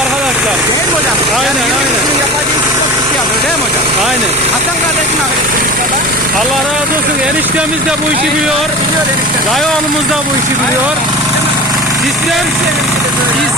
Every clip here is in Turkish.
arkadaşlar. Değil mi hocam? Aynen, yani aynen. Yapacağı işi çok kişi yapıyor değil mi hocam? Aynen. Hasan kardeşim arkadaşlar. Allah razı olsun. Eniştemiz de bu işi biliyor. Biliyor enişte. Dayı oğlumuz da bu işi biliyor. Sistem,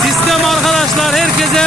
sistem arkadaşlar herkese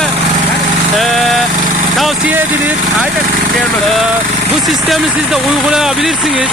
eee, tavsiye edilir. Aynen. Eee, bu sistemi siz de uygulayabilirsiniz.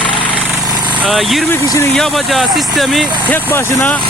Eee, 20 kişinin yapacağı sistemi tek başına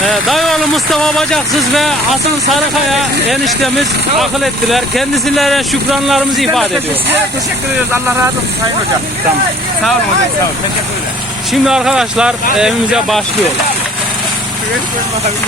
eee Dayıoğlu Mustafa Bacaksız ve Hasan Sarıkaya eniştemiz akıl ettiler. Kendilerine şükranlarımızı ifade ediyoruz. Teşekkür ediyoruz. Allah razı olsun Sayın Hocam. Tamam. Sağ olun hocam. Sağ olun. Teşekkür ederim. Şimdi arkadaşlar evimize başlıyoruz.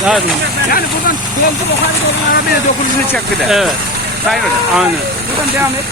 Hadi. Yani buradan doldu buhari dolma arabaya dokunuşunu çek bir de. Evet, Sayın Hocam. aynen. Buradan devam et.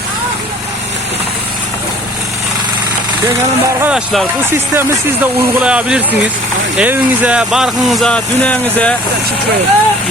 Efendim arkadaşlar bu sistemi siz de uygulayabilirsiniz. Evinize, barkınıza, dünenize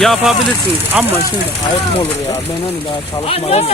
yapabilirsiniz. Ama şimdi ayıp mı olur ya? Ben hani daha çalışmadım.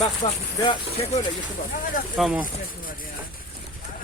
Bak bak. Ya, çek öyle YouTube'a. Tamam.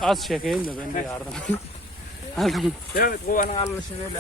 Az çekeyim de ben de yardım. Hadi. Devam et kovanın alınışını öyle.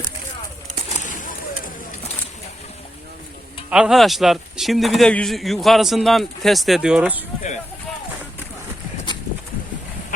Arkadaşlar şimdi bir de yukarısından test ediyoruz.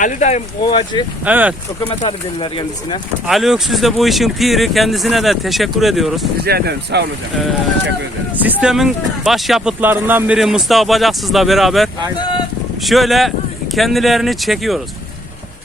Ali dayım kovacı. Evet Hükümet Ali dediler kendisine. Ali Öksüz de bu işin piri kendisine de teşekkür ediyoruz. Rica ederim. Sağ olun hocam. Teşekkür ederim. Sistemin başyapıtlarından biri Mustafa Bacaksız'la beraber Aynen. şöyle kendilerini çekiyoruz.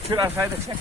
Şöyle arkayı da çek.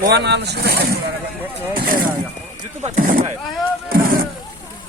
Kovanın alınışını da çek. YouTube'a çek.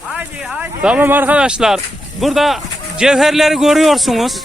Haydi haydi. Tamam arkadaşlar. Burada cevherleri görüyorsunuz.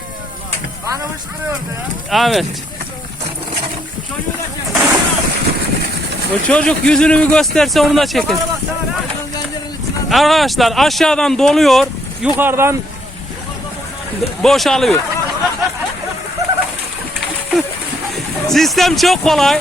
Bana fışkırıyordu ya. Evet. O çocuk yüzünü bir gösterse onu da çekin. Arkadaşlar aşağıdan doluyor, yukarıdan boşalıyor. Sistem çok kolay.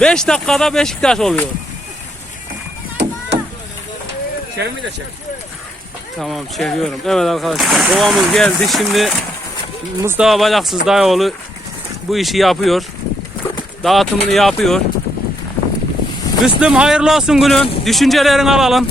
Beş dakikada Beşiktaş oluyor. Çevimi de çek. Tamam çekiyorum. Evet arkadaşlar kovamız geldi. Şimdi Mustafa Bacaksız Dayıoğlu bu işi yapıyor. Dağıtımını yapıyor. Müslüm hayırlı olsun gülüm. Düşüncelerini alalım.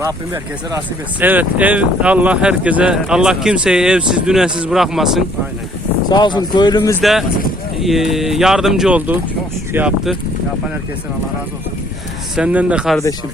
Rabbim herkese nasip etsin. Evet ev Allah herkese Allah kimseyi evsiz dünesiz bırakmasın. Aynen. Sağ olsun köylümüz de e, yardımcı oldu. Şey yaptı. Yapan herkesten Allah razı olsun. Senden de kardeşim.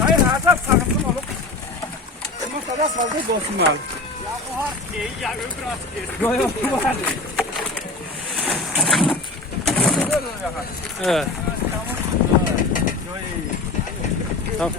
Hayır olup. Ama kadar fazla olsun var. Ya bu harf değil ya öbür harf değil. Yok yok bu harf değil. Evet. Tamam.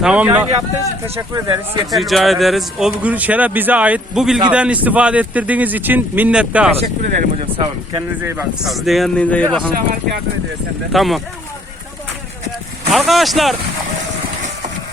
Tamam Yani da yaptığınız için teşekkür ederiz. Yeterli rica kadar. ederiz. O gün şeref bize ait. Bu bilgiden istifade ettirdiğiniz için minnettarız. Teşekkür ederim hocam sağ olun. Kendinize iyi bakın sağ olun. Siz de kendinize iyi bakın. aşağı var yardım ediyor sen de. Tamam. Arkadaşlar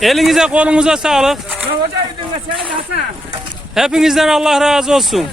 elinize kolunuza sağlık. Hepinizden Allah razı olsun.